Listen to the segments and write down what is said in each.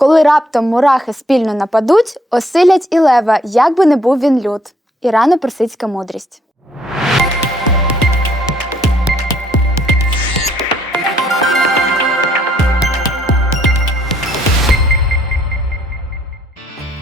Коли раптом мурахи спільно нападуть, осилять і лева, як би не був він лют. Ірано персидська мудрість.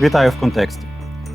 Вітаю в контексті.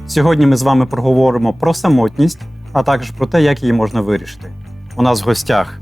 Сьогодні ми з вами проговоримо про самотність, а також про те, як її можна вирішити. У нас в гостях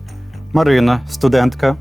Марина, студентка,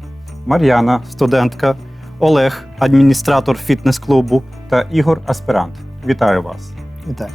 Мар'яна, студентка, Олег, адміністратор фітнес-клубу та Ігор Аспірант. Вітаю вас. Вітаю.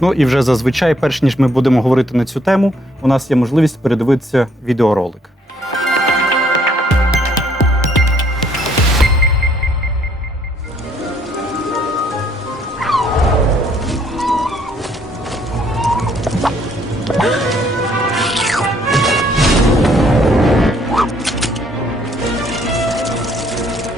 Ну і вже зазвичай, перш ніж ми будемо говорити на цю тему, у нас є можливість передивитися відеоролик.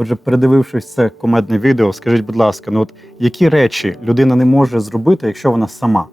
Отже, передивившись це комедне відео, скажіть, будь ласка, ну от які речі людина не може зробити, якщо вона сама?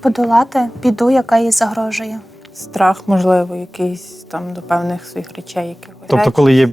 подолати біду, яка їй загрожує. страх, можливо, якийсь там до певних своїх речей, якихось. Тобто, Речі, коли є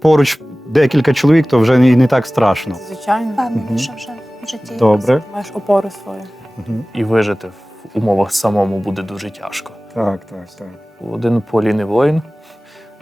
поруч декілька чоловік, то вже і не так страшно. звичайно, Впевненіше вже в житті. Добре. маєш опору свою. Мгм. і вижити в умовах самому буде дуже тяжко. Так, так, так. Один полі не воїн.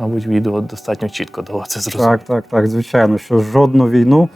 Мабуть, відео достатньо чітко дало це зрозуміти. Так, так, так, звичайно, що жодну війну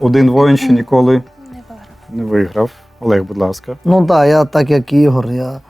один воїн ще ніколи Не виграв. не виграв. Олег, будь ласка. Ну так, я так як і Ігор, я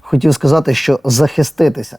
хотів сказати, що захиститися.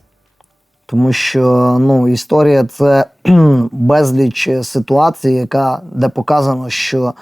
Тому що ну, історія це безліч ситуацій, яка, де показано, що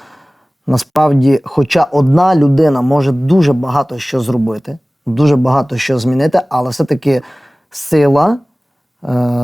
насправді, хоча одна людина може дуже багато що зробити, дуже багато що змінити, але все-таки сила,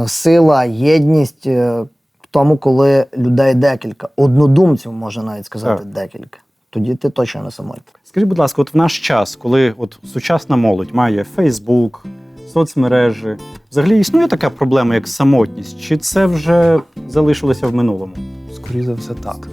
сила, єдність е, в тому, коли людей декілька, однодумців, можна навіть сказати, Так. декілька. Тоді ти точно не самотник. Скажіть, будь ласка, от в наш час, коли от сучасна молодь має Фейсбук, соцмережі, взагалі існує така проблема, як самотність? Чи це вже залишилося в минулому? Скоріше за все, так.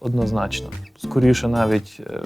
Однозначно. Скоріше навіть е,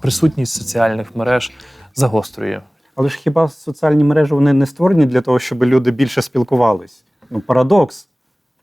присутність соціальних мереж загострює. Але ж хіба соціальні мережі вони не створені для того, щоб люди більше спілкувались? Ну, парадокс.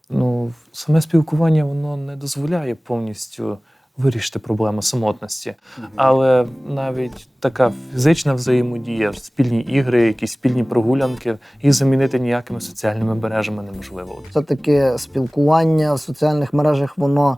Ну, саме спілкування воно не дозволяє повністю вирішити проблему самотності. Але навіть така фізична взаємодія, спільні ігри, якісь спільні прогулянки, їх замінити ніякими соціальними мережами неможливо. все-таки спілкування в соціальних мережах, воно,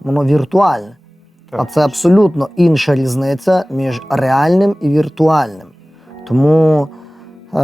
воно віртуальне. Так. А це абсолютно інша різниця між реальним і віртуальним. Тому е,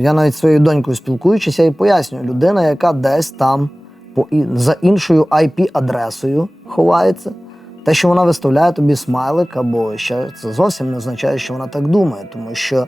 я навіть своєю донькою спілкуючись, я їй пояснюю, людина, яка десь там по, за іншою IP-адресою ховається, те, що вона виставляє тобі смайлик або ще це зовсім не означає, що вона так думає, тому що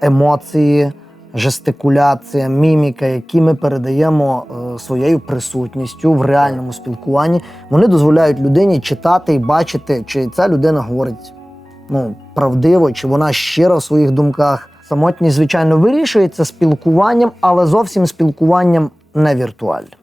емоції, жестикуляція, міміка, які ми передаємо е, своєю присутністю в реальному спілкуванні, вони дозволяють людині читати і бачити, чи ця людина говорить ну, правдиво, чи вона щира в своїх думках. Самотність, звичайно, вирішується спілкуванням, але зовсім спілкуванням не віртуальним.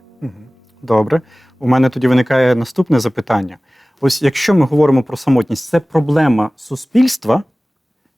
Добре. У мене тоді виникає наступне запитання. Ось якщо ми говоримо про самотність, це проблема суспільства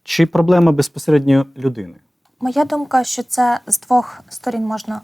чи проблема безпосередньо людини? Моя думка, що це з двох сторін можна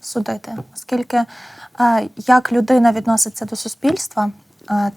судити, оскільки е, як людина відноситься до суспільства,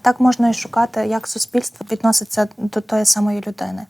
так можна і шукати, як суспільство відноситься до тої самої людини.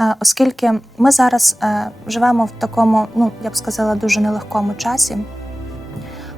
Е, Оскільки ми зараз е, живемо в такому, ну я б сказала, дуже нелегкому часі,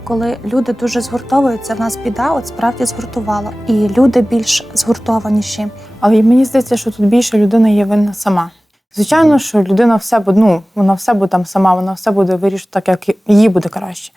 коли люди дуже згуртовуються, в нас біда от справді згуртувала. І люди більш згуртованіші. Але мені здається, що тут більше людина є винна сама. Звичайно, що людина все ну, вона все буде там сама, вона все буде вирішувати так, як їй буде краще.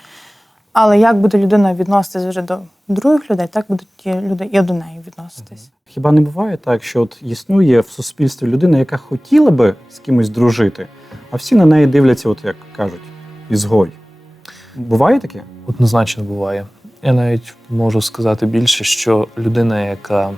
Але як буде людина відноситись вже до других людей, так будуть ті люди і до неї відноситись. Хіба не буває так, що от існує в суспільстві людина, яка хотіла би з кимось дружити, а всі на неї дивляться, от як кажуть, ізгой. Буває таке? Однозначно буває. Я навіть можу сказати більше, що людина, яка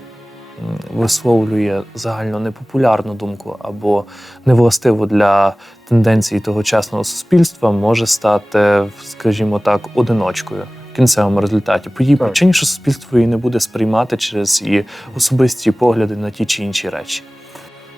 висловлює загально непопулярну думку або невластиву для тенденції тогочасного суспільства, може стати, скажімо так, одиночкою в кінцевому результаті. По її Так. причині, що суспільство її не буде сприймати через її особисті погляди на ті чи інші речі.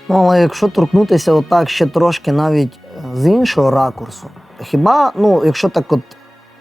Ну, але якщо торкнутися отак ще трошки навіть е, з іншого ракурсу, хіба, ну, якщо так, от,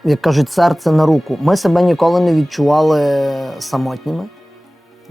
як кажуть, серце на руку, ми себе ніколи не відчували самотніми?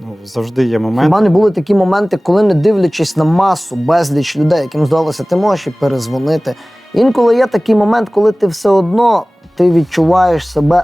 Ну, завжди є момент. Хіба не були такі моменти, коли не дивлячись на масу, безліч людей, яким здалося, ти можеш і перезвонити. Інколи є такий момент, коли ти все одно ти відчуваєш себе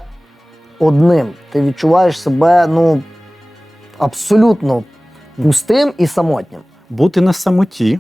одним. Ти відчуваєш себе ну, абсолютно пустим і самотнім. Бути на самоті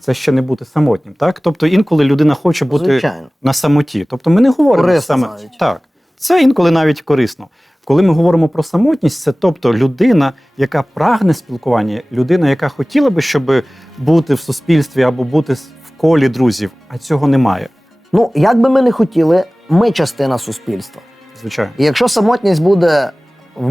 це ще не бути самотнім. Так? Тобто інколи людина хоче бути Звичайно. на самоті. Тобто ми не говоримо Корисно саме навіть. так. Це інколи навіть корисно. Коли ми говоримо про самотність, це тобто людина, яка прагне спілкування, людина, яка хотіла би, щоб бути в суспільстві або бути в колі друзів, а цього немає. Ну, як би ми не хотіли, ми частина суспільства. Звичайно. І якщо самотність буде в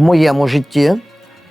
моєму житті,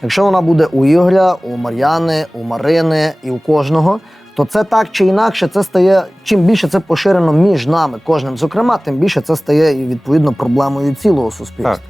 якщо вона буде у Ігоря, у Мар'яни, у Марини і у кожного, то це так чи інакше це стає. Чим більше це поширено між нами, кожним, зокрема, тим більше це стає і відповідно проблемою цілого суспільства. Так.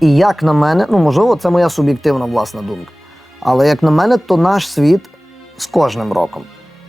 І як на мене, ну можливо, це моя суб'єктивна власна думка. Але як на мене, то наш світ з кожним роком,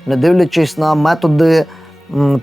не дивлячись на методи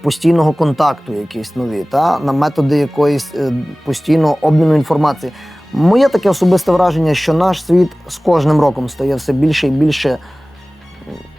постійного контакту, якісь нові, та на методи якоїсь е, постійного обміну інформації. Моє таке особисте враження, що наш світ з кожним роком стає все більше і більше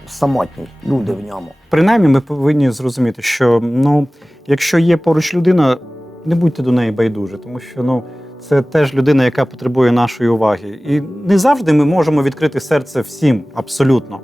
самотній. Люди в ньому. Принаймні, ми повинні зрозуміти, що ну, якщо є поруч людина, не будьте до неї байдужі, тому що ну, це теж людина, яка потребує нашої уваги. І не завжди ми можемо відкрити серце всім абсолютно.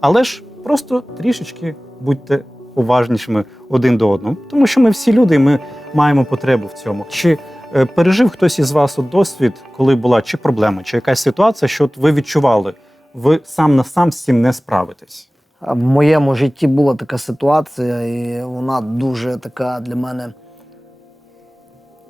Але ж просто трішечки будьте уважнішими один до одного, тому що ми всі люди, і ми маємо потребу в цьому. Чи е, пережив хтось із вас досвід, коли була чи проблема, чи якась ситуація, що ви відчували, ви сам на сам з цим не справитесь? В моєму житті була така ситуація, і вона дуже така для мене.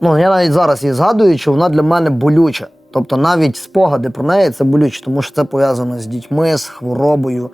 Ну, я навіть зараз її згадую, що вона для мене болюча. Тобто навіть спогади про неї це болюче, тому що це пов'язано з дітьми, з хворобою.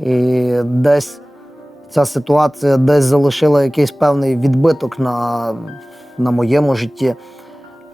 І десь ця ситуація десь залишила якийсь певний відбиток на, на моєму житті.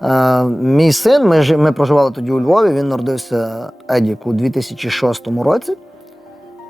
Е, мій син, ми, ми проживали тоді у Львові, він народився Едік у 2006 році.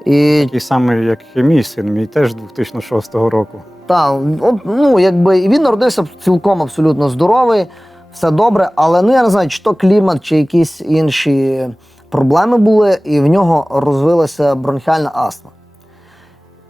І Такий самий, як і мій син, мій теж 2006 року. Так, от, ну якби і він народився цілком абсолютно здоровий, все добре, але ну я не знаю, чи то клімат, чи якісь інші проблеми були, і в нього розвилася бронхіальна астма.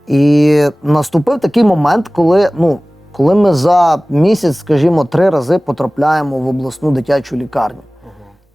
І наступив такий момент, коли, ну, коли ми за місяць, скажімо, три рази потрапляємо в обласну дитячу лікарню.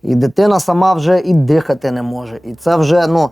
І дитина сама вже і дихати не може. І це вже, ну.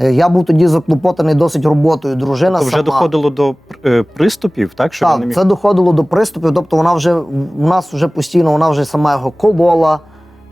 Е, Я був тоді заклопотаний досить роботою. Дружина То вже сама. доходило до е, приступів, так? Що він не міг... це доходило до приступів, тобто вона вже у нас вже постійно, вона вже сама його колола.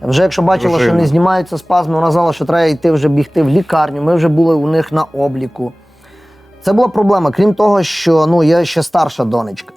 Вже якщо бачила, Дружина. що не знімаються спазми, вона знала, що треба йти вже бігти в лікарню. Ми вже були у них на обліку. Це була проблема. Крім того, що ну, є ще старша донечка.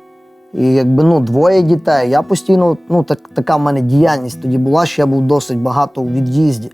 І якби ну, двоє дітей. Я постійно, ну так, така в мене діяльність тоді була, що я був досить багато у від'їзді.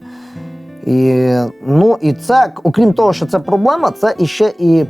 І, ну, і це, окрім того, що це проблема, це іще і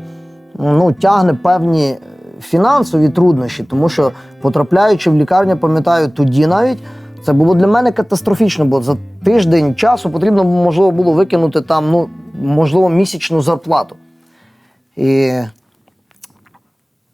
ну, тягне певні фінансові труднощі, тому що потрапляючи в лікарню, пам'ятаю, тоді навіть це було для мене катастрофічно, бо за тиждень часу потрібно можливо було викинути там, ну, можливо, місячну зарплату. І,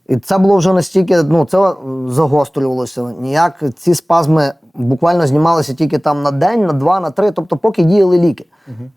і це було вже настільки, ну, це загострювалося. Ніяк ці спазми буквально знімалися тільки там на день, на два, на три, тобто поки діяли ліки.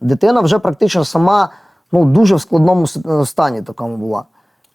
Дитина вже практично сама ну, дуже в складному стані такому була.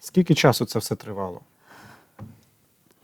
Скільки часу це все тривало?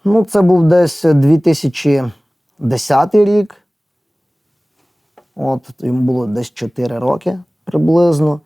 Ну, це був десь 2000, 10-й рік. От йому було десь 4 роки приблизно.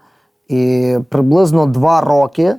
І приблизно 2 роки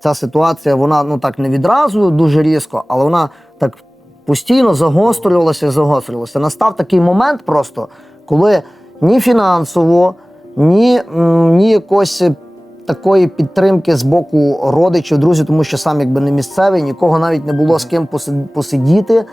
ця ситуація, вона ну так не відразу дуже різко, але вона так постійно загострювалася і загострювалася. Настав такий момент просто, коли ні фінансово, ні, ні якось такої підтримки з боку родичів, друзів, тому що сам якби не місцевий, нікого навіть не було з ким посидіти.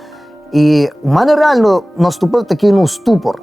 І в мене реально наступив такий ну, ступор.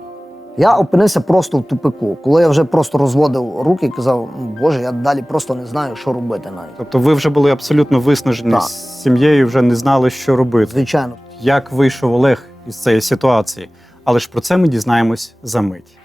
Я опинився просто в тупику, коли я вже просто розводив руки і казав, «Ну, Боже, я далі просто не знаю, що робити навіть. Тобто ви вже були абсолютно виснажені Так. з сім'єю, вже не знали, що робити. Звичайно. Як вийшов Олег із цієї ситуації? Але ж про це ми дізнаємось за мить.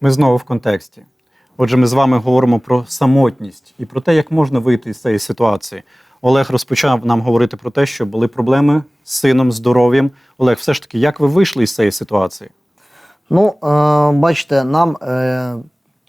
Ми знову в контексті. Отже, ми з вами говоримо про самотність і про те, як можна вийти з цієї ситуації. Олег розпочав нам говорити про те, що були проблеми з сином, здоров'ям. Олег, все ж таки, як ви вийшли із цієї ситуації? Ну, е, бачите, нам е,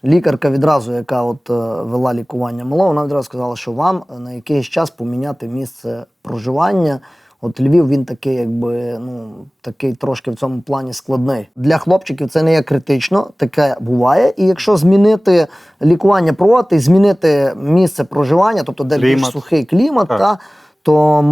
лікарка відразу, яка от е, вела лікування малого, вона відразу сказала, що вам на якийсь час поміняти місце проживання. От Львів він такий, якби ну такий трошки в цьому плані складний. Для хлопчиків це не є критично, таке буває. І якщо змінити лікування проводити, і змінити місце проживання, тобто де більш сухий клімат, Так. та, то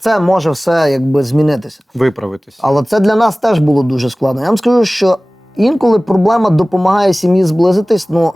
це може все якби змінитися. Виправитись? Але це для нас теж було дуже складно. Я вам скажу, що інколи проблема допомагає сім'ї зблизитись. Ну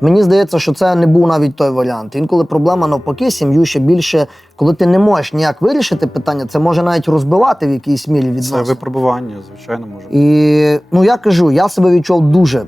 мені здається, що це не був навіть той варіант. Інколи проблема навпаки, сім'ю ще більше, коли ти не можеш ніяк вирішити питання, це може навіть розбивати в якійсь мірі Це випробування, звичайно, може. І ну я кажу, я себе відчув дуже.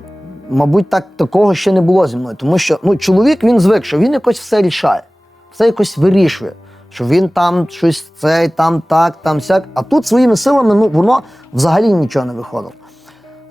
Мабуть, так такого ще не було зі мною. Тому що ну, чоловік він звик, що він якось все рішає, все якось вирішує. Що він там щось цей, там так, там сяк. А тут своїми силами ну, воно взагалі нічого не виходило.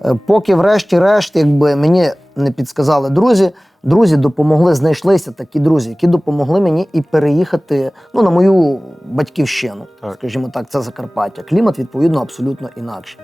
Е, Поки, врешті-решт, якби мені не підсказали друзі, друзі допомогли, знайшлися такі друзі, які допомогли мені і переїхати ну, на мою батьківщину, Так. скажімо так, це Закарпаття. Клімат, відповідно, абсолютно інакший.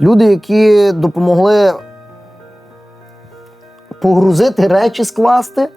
Люди, які допомогли погрузити речі, скласти,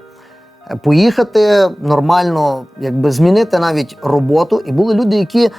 поїхати нормально, якби змінити навіть роботу. І були люди, які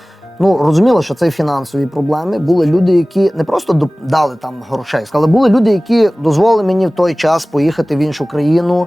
ну розуміли, що це фінансові проблеми. Були люди, які не просто дали там грошей, але були люди, які дозволили мені в той час поїхати в іншу країну.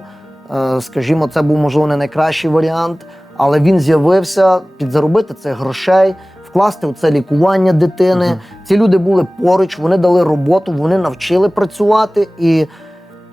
Е, Скажімо, це був можливо не найкращий варіант, але він з'явився підзаробити цих грошей, вкласти у це лікування дитини. Ці люди були поруч, вони дали роботу, вони навчили працювати. І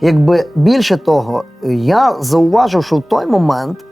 якби більше того, я зауважив, що в той момент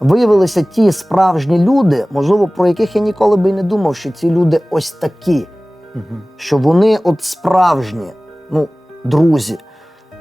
виявилися ті справжні люди, можливо, про яких я ніколи би й не думав, що ці люди ось такі, Мгм. що вони от справжні, ну, друзі.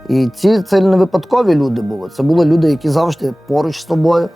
І ці це не випадкові люди були. Це були люди, які завжди поруч з тобою.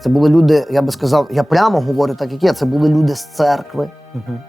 Це були люди, я би сказав, я прямо говорю так, як є. Це були люди з церкви. Мгм.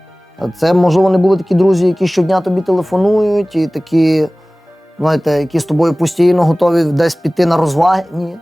Це, можливо, не були такі друзі, які щодня тобі телефонують, і такі, знаєте, які з тобою постійно готові десь піти на розваги. Ні.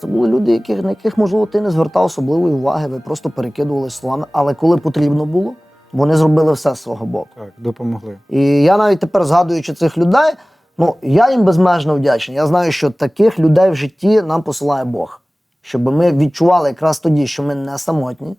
Це були люди, яких, на яких, можливо, ти не звертав особливої уваги, ви просто перекидували словами. Але коли потрібно було, вони зробили все з свого боку. Так, допомогли. І я навіть тепер згадуючи цих людей, ну я їм безмежно вдячний. Я знаю, що таких людей в житті нам посилає Бог, щоб ми відчували якраз тоді, що ми не самотні,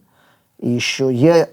і що є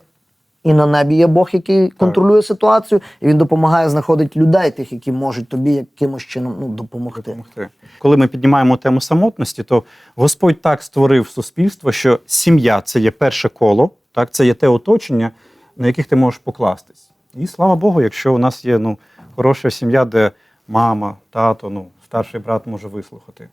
і на небі є Бог, який контролює ситуацію, і він допомагає знаходити людей, тих, які можуть тобі якимось чином ну, допомогти. допомогти. Коли ми піднімаємо тему самотності, то Господь так створив суспільство, що сім'я це є перше коло, так це є те оточення, на яких ти можеш покластись. І слава Богу, якщо у нас є ну, хороша сім'я, де мама, тато, ну, старший брат може вислухати.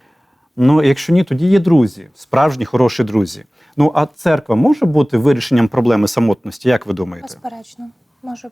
Ну, якщо ні, тоді є друзі, справжні хороші друзі. Ну а церква може бути вирішенням проблеми самотності, як ви думаєте? Безперечно, може.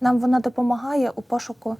Нам вона допомагає у пошуку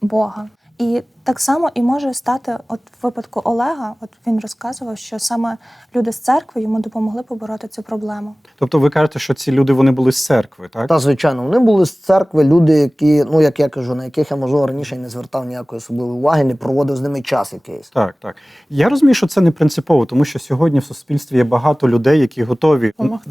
Бога. І так само і може стати, от в випадку Олега, от він розказував, що саме люди з церкви йому допомогли побороти цю проблему. Тобто ви кажете, що ці люди вони були з церкви, так? Та звичайно, вони були з церкви, люди, які, ну як я кажу, на яких я можливо раніше не звертав ніякої особливої уваги, не проводив з ними час якийсь. Так, так. Я розумію, що це не принципово, тому що сьогодні в суспільстві є багато людей, які готові Допомогти.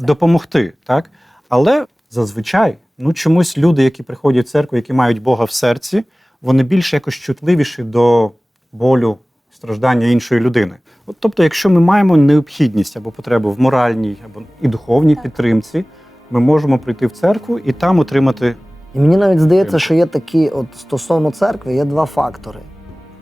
допомогти так? Але зазвичай Ну, чомусь люди, які приходять в церкву, які мають Бога в серці, вони більш якось чутливіші до болю, страждання іншої людини. От, тобто, якщо ми маємо необхідність або потребу в моральній або і духовній підтримці, ми можемо прийти в церкву і там отримати І мені навіть здається, що є такі, от стосовно церкви, є два фактори.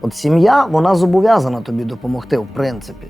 От сім'я, вона зобов'язана тобі допомогти, в принципі.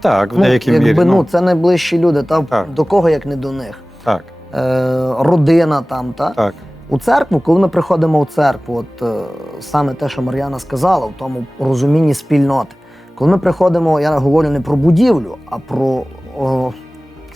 так, в Ну, деякій якби, мірі. ну, це найближчі люди, та Так. до кого як не до них. Так, Е, родина там, та? так. У церкву, коли ми приходимо в церкву, от е, саме те, що Мар'яна сказала, в тому розумінні спільноти. Коли ми приходимо, я говорю не про будівлю, а про о,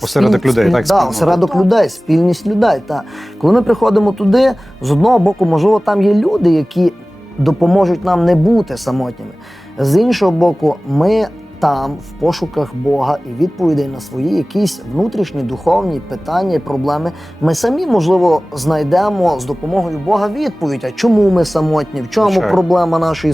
Осередок людей, так, да, спільнота. осередок людей, спільність людей. Та. Коли ми приходимо туди, з одного боку, можливо, там є люди, які допоможуть нам не бути самотніми. З іншого боку, ми там в пошуках Бога і відповідей на свої якісь внутрішні духовні питання і проблеми. Ми самі, можливо, знайдемо з допомогою Бога відповідь, а чому ми самотні, в чому Звичайно. проблема нашої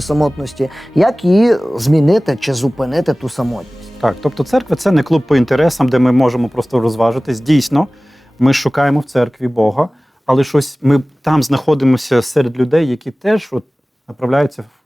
самотності, як її змінити чи зупинити ту самотність. Так, тобто церква це не клуб по інтересам, де ми можемо просто розважитись. Дійсно, ми шукаємо в церкві Бога, але щось ми там знаходимося серед людей, які теж от, направляються в-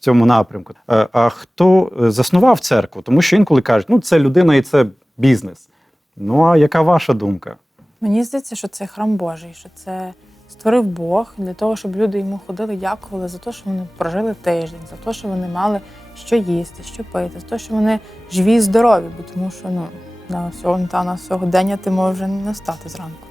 цьому напрямку. Е, А хто е, заснував церкву? Тому що інколи кажуть, ну це людина і це бізнес. Ну а яка ваша думка? Мені здається, що це храм Божий, що це створив Бог для того, щоб люди йому ходили, дякували за те, що вони прожили тиждень, за те, що вони мали що їсти, що пити, за те, що вони живі і здорові, бо тому що ну, на сьогодні та на сьогодення ти можеш вже не стати зранку.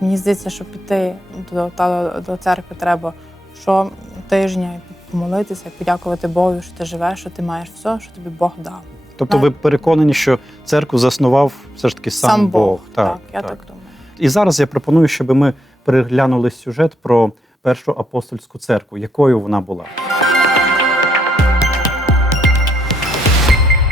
Мені здається, що піти до, та, до церкви треба що тижня помолитися, подякувати Богу, що ти живеш, що ти маєш все, що тобі Бог дав. Тобто Так. ви переконані, що церкву заснував все ж таки сам, Бог. Так, я так думаю. І зараз я пропоную, щоб ми переглянули сюжет про першу апостольську церкву, якою вона була.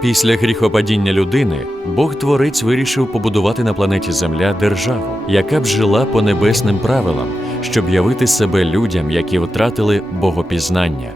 Після гріхопадіння людини Бог Творець вирішив побудувати на планеті Земля державу, яка б жила по небесним правилам, щоб явити себе людям, які втратили богопізнання.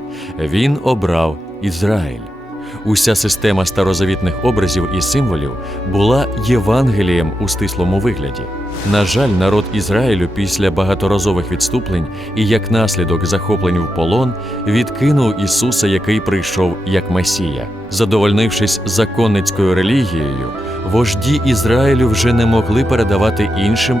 Він обрав Ізраїль. Уся система старозавітних образів і символів була Євангелієм у стислому вигляді. На жаль, народ Ізраїлю після багаторазових відступлень і як наслідок захоплень в полон відкинув Ісуса, який прийшов як Месія. Задовольнившись законницькою релігією, вожді Ізраїлю вже не могли передавати іншим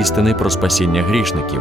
істини про спасіння грішників.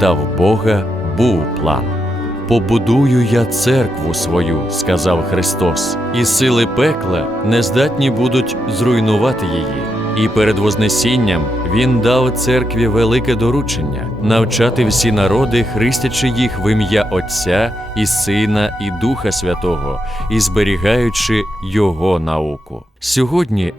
Та в Бога був план. Побудую я церкву свою, сказав Христос, і сили пекла не здатні будуть зруйнувати її. І перед Вознесінням він дав церкві велике доручення навчати всі народи, хрестячи їх в ім'я Отця і Сина і Духа Святого, і зберігаючи Його науку. Сьогодні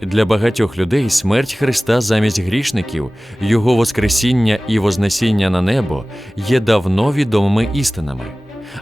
для багатьох людей смерть Христа замість грішників, Його Воскресіння і Вознесіння на небо є давно відомими істинами.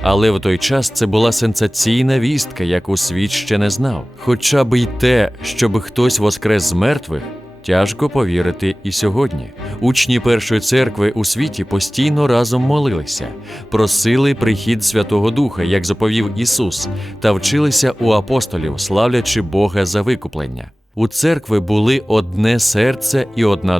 Але в той час це була сенсаційна вістка, яку світ ще не знав. Хоча б й те, щоб хтось воскрес з мертвих, тяжко повірити і сьогодні. Учні першої церкви у світі постійно разом молилися, просили прихід Святого Духа, як заповів Ісус, та вчилися у апостолів, славлячи Бога за викуплення. У церкви були одне серце і одна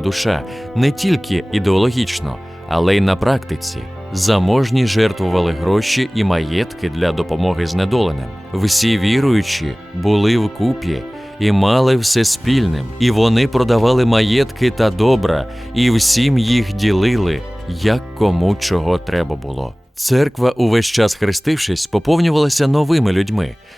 душа, не тільки ідеологічно, але й на практиці. Заможні жертвували гроші і маєтки для допомоги знедоленим. Всі віруючі були вкупі і мали все спільним, і вони продавали маєтки та добра, і всім їх ділили, як кому чого треба було. Церква, увесь час хрестившись, поповнювалася новими людьми.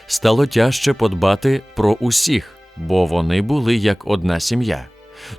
Стало тяжче подбати про усіх, бо вони були як одна сім'я.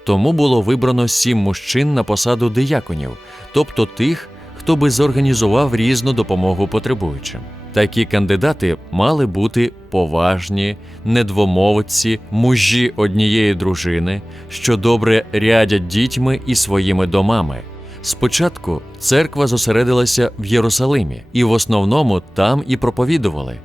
Тому було вибрано сім мужчин на посаду дияконів, тобто тих, хто би зорганізував різну допомогу потребуючим. Такі кандидати мали бути поважні, недвомовці, мужі однієї дружини, що добре рядять дітьми і своїми домами. Спочатку церква зосередилася в Єрусалимі, і в основному там і проповідували,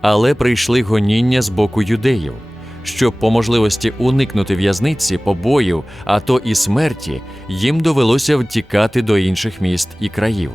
але прийшли гоніння з боку юдеїв. Щоб по можливості уникнути в'язниці, побоїв, а то і смерті, їм довелося втікати до інших міст і країв.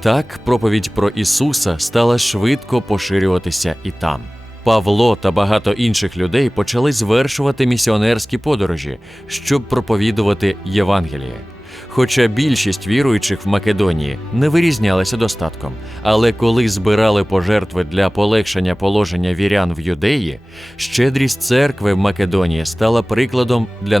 Так проповідь про Ісуса стала швидко поширюватися і там. Павло та багато інших людей почали звершувати місіонерські подорожі, щоб проповідувати Євангеліє. Хоча більшість віруючих в Македонії не вирізнялася достатком, але коли збирали пожертви для полегшення положення вірян в юдеї, щедрість церкви в Македонії стала прикладом для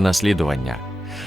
наслідування.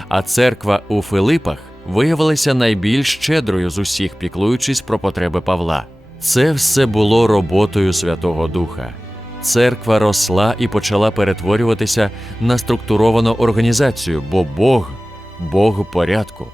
А церква у Филипах виявилася найбільш щедрою з усіх, піклуючись про потреби Павла. Це все було роботою Святого Духа. Церква росла і почала перетворюватися на структуровану організацію, бо Бог Бог порядку.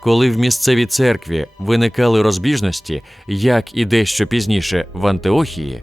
Коли в місцевій церкві виникали розбіжності, як і дещо пізніше в Антиохії,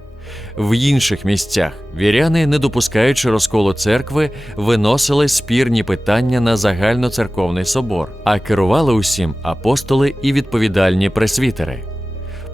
в інших місцях віряни, не допускаючи розколу церкви, виносили спірні питання на загальноцерковний собор, а керували усім апостоли і відповідальні пресвітери.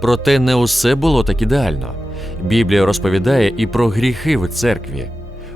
Проте не усе було так ідеально. Біблія розповідає і про гріхи в церкві.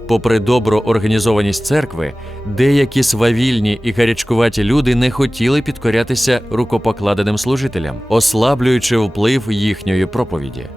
Попри добру організованість церкви, деякі свавільні і гарячкуваті люди не хотіли підкорятися рукопокладеним служителям, ослаблюючи вплив їхньої проповіді.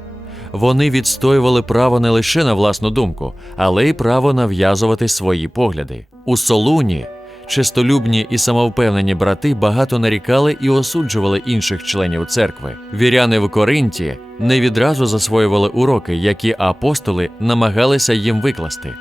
Вони відстоювали право не лише на власну думку, але й право нав'язувати свої погляди. У Солуні чистолюбні і самовпевнені брати багато нарікали і осуджували інших членів церкви. Віряни в Коринті не відразу засвоювали уроки, які апостоли намагалися їм викласти.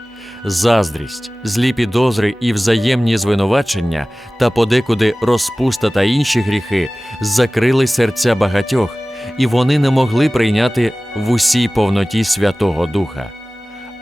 Заздрість, злі підозри і взаємні звинувачення та подекуди розпуста та інші гріхи закрили серця багатьох, і вони не могли прийняти в усій повноті Святого Духа.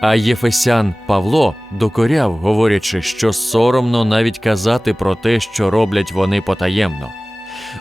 А Єфесян Павло докоряв, говорячи, що соромно навіть казати про те, що роблять вони потаємно.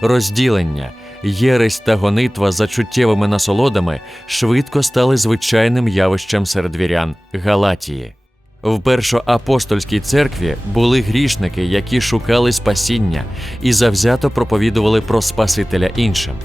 Розділення, єресь та гонитва за чуттєвими насолодами швидко стали звичайним явищем серед вірян Галатії. В першоапостольській церкві були грішники, які шукали спасіння і завзято проповідували про Спасителя іншим.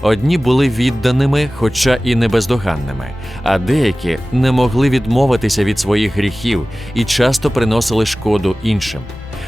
Одні були відданими, хоча і не бездоганними, а деякі не могли відмовитися від своїх гріхів і часто приносили шкоду іншим.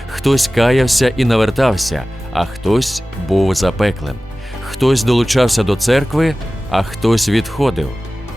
Хтось каявся і навертався, а хтось був запеклим. Хтось долучався до церкви, а хтось відходив.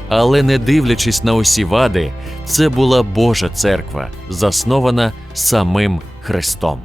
Але не дивлячись на усі вади, це була Божа церква, заснована самим Христом.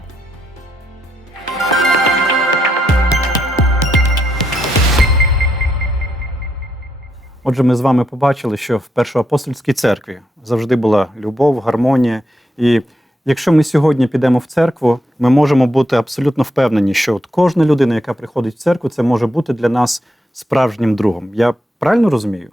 Отже, ми з вами побачили, що в першоапостольській церкві завжди була любов, гармонія. І якщо ми сьогодні підемо в церкву, ми можемо бути абсолютно впевнені, що от кожна людина, яка приходить в церкву, це може бути для нас справжнім другом. Я правильно розумію?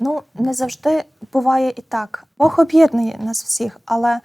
Ну, не завжди буває і так. Бог об'єднує нас всіх, але,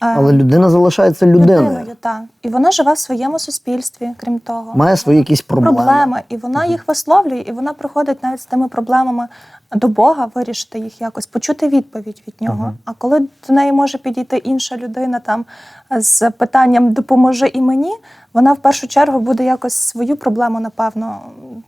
Але людина залишається людиною. та. І вона живе в своєму суспільстві, крім того. Має свої якісь проблеми. проблеми, і вона їх висловлює, і вона приходить навіть з тими проблемами до Бога, вирішити їх якось, почути відповідь від нього. А коли до неї може підійти інша людина там з питанням Допоможи і мені, вона в першу чергу буде якось свою проблему, напевно,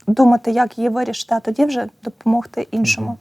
думати, як її вирішити, а тоді вже допомогти іншому.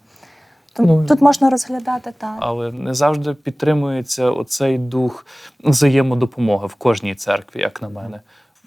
Тому Ну, тут можна розглядати так. Але не завжди підтримується оцей дух взаємодопомоги в кожній церкві, як на мене.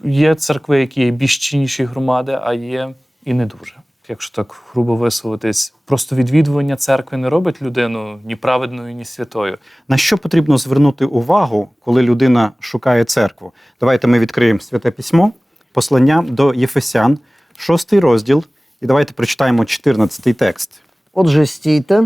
Є церкви, які є більш чинніші громади, а є і не дуже. Якщо так грубо висловитись, просто відвідування церкви не робить людину ні праведною, ні святою. На що потрібно звернути увагу, коли людина шукає церкву? Давайте ми відкриємо святе письмо, послання до Єфесян, шостий розділ, і давайте прочитаємо 14 текст. Отже, стійте,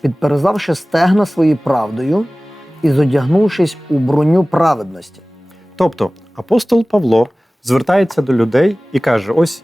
підперезавши стегна свої правдою і зодягнувшись у броню праведності. Тобто апостол Павло звертається до людей і каже: ось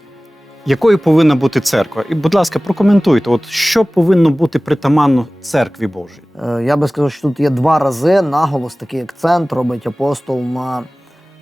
якою повинна бути церква. І, будь ласка, прокоментуйте, от що повинно бути притаманно церкві Божій. Е, Я би сказав, що тут є два рази наголос, такий акцент робить апостол на,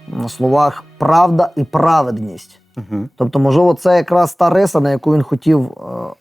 на словах правда і праведність. Угу. Тобто, можливо, це якраз та риса, на яку він хотів е,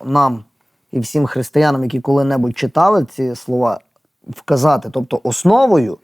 нам і всім християнам, які коли-небудь читали ці слова, вказати. Тобто, основою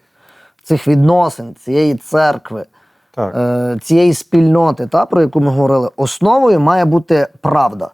цих відносин, цієї церкви, Так. е, цієї спільноти, та, про яку ми говорили, основою має бути правда.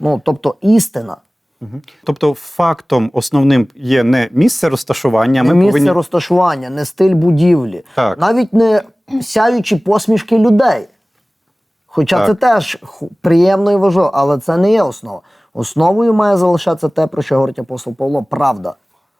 Ну, тобто істина. Мгм. Тобто, фактом основним є не місце розташування, не ми місце повинні розташування, не стиль будівлі, Так. навіть не сяючі посмішки людей. Хоча Так. це теж приємно і важливо, але це не є основа. Основою має залишатися те, про що говорить апостол Павло, правда.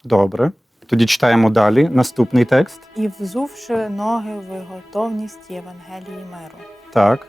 Добре. Тоді читаємо далі наступний текст. І взувши ноги в готовність Євангелії миру. Так.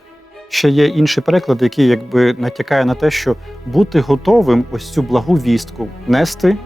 Ще є інший переклад, який якби натякає на те, що бути готовим ось цю благу вістку нести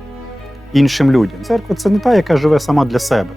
іншим людям. Церква це не та, яка живе сама для себе.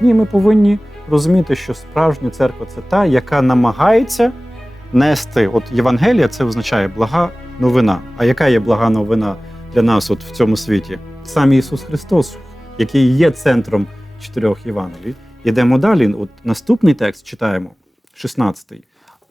Ні, ми повинні розуміти, що справжня церква це та, яка намагається нести. От Євангелія це означає блага новина. А яка є блага новина для нас от в цьому світі? Сам Ісус Христос, який є центром чотирьох Євангелій. Йдемо далі. От наступний текст читаємо, 16-й.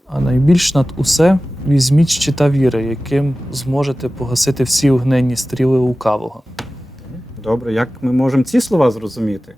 А найбільш над усе візьміть щита віри, яким зможете погасити всі огненні стріли лукавого. Добре, як ми можемо ці слова зрозуміти?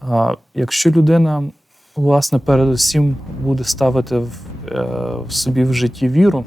А якщо людина, власне, передусім буде ставити в, в собі в житті віру,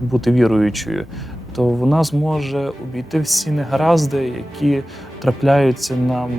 бути віруючою, то вона зможе обійти всі негаразди, які трапляються нам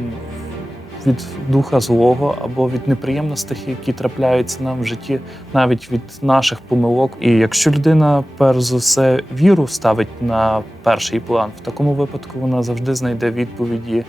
від духа злого або від неприємностей, які трапляються нам в житті, навіть від наших помилок. І якщо людина перш за все віру ставить на перший план, в такому випадку вона завжди знайде відповіді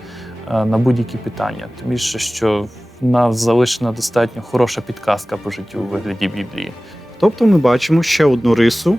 е, на будь-які питання. Тим більше, що в нас залишена достатньо хороша підказка по життю у вигляді Біблії. Тобто ми бачимо ще одну рису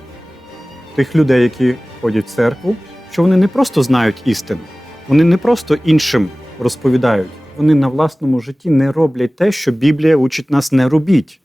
тих людей, які ходять в церкву, що вони не просто знають істину, вони не просто іншим розповідають, вони на власному житті не роблять те, що Біблія учить нас не робіть.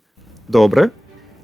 Добре,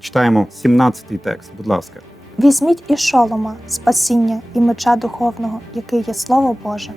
читаємо 17-й текст, будь ласка. Візьміть і шолома, спасіння і меча духовного, який є Слово Боже.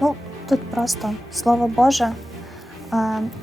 Ну, тут просто Слово Боже,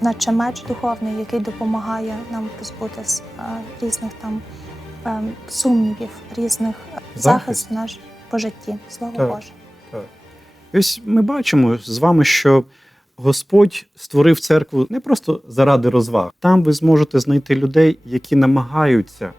наче меч духовний, який допомагає нам позбутись е, різних там е, сумнівів, різних е, Захист. захист наш по житті. Слово Так. Боже. І Ось ми бачимо з вами, що Господь створив церкву не просто заради розваг. Там ви зможете знайти людей, які намагаються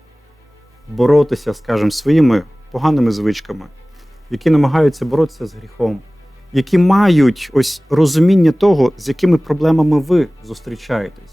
боротися, скажімо, своїми поганими звичками, які намагаються боротися з гріхом, які мають ось розуміння того, з якими проблемами ви зустрічаєтесь.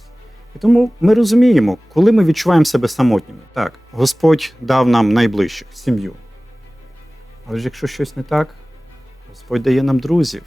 І тому ми розуміємо, коли ми відчуваємо себе самотніми. Так, Господь дав нам найближчих сім'ю. Але ж якщо щось не так, Господь дає нам друзів.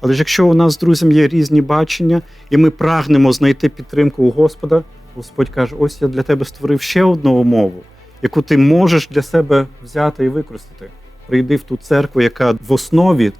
Але ж якщо у нас з друзями є різні бачення, і ми прагнемо знайти підтримку у Господа, Господь каже: ось я для тебе створив ще одну умову, яку ти можеш для себе взяти і використати. Прийди в ту церкву, яка в основі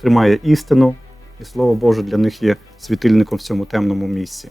тримає істину, і Слово Боже для них є світильником в цьому темному місці.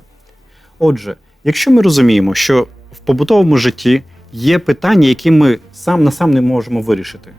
Отже, якщо ми розуміємо, що в побутовому житті є питання, які ми сам на сам не можемо вирішити,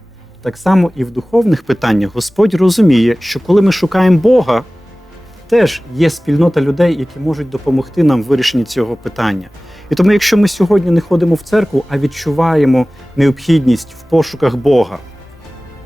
так само і в духовних питаннях Господь розуміє, що коли ми шукаємо Бога, теж є спільнота людей, які можуть допомогти нам в вирішенні цього питання. І тому, якщо ми сьогодні не ходимо в церкву, а відчуваємо необхідність в пошуках Бога,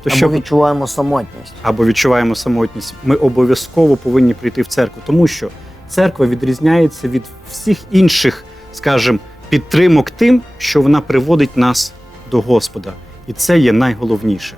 то Або що відчуваємо самотність. або відчуваємо самотність, ми обов'язково повинні прийти в церкву, тому що церква відрізняється від всіх інших, скажімо, підтримок тим, що вона приводить нас до Господа. І це є найголовніше.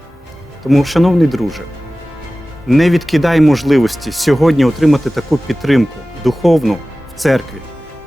Тому, шановний друже, не відкидай можливості сьогодні отримати таку підтримку духовну в церкві,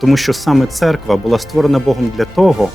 тому що саме церква була створена Богом для того,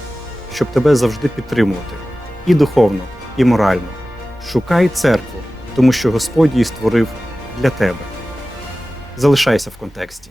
щоб тебе завжди підтримувати і духовно, і морально. Шукай церкву, тому що Господь її створив для тебе. Залишайся в контексті.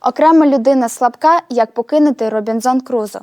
Окрема людина слабка, як покинутий Робінзон Крузо.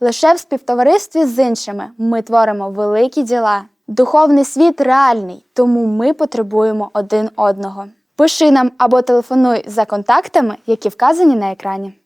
Лише в співтоваристві з іншими ми творимо великі діла. Духовний світ реальний, тому ми потребуємо один одного. Пиши нам або телефонуй за контактами, які вказані на екрані.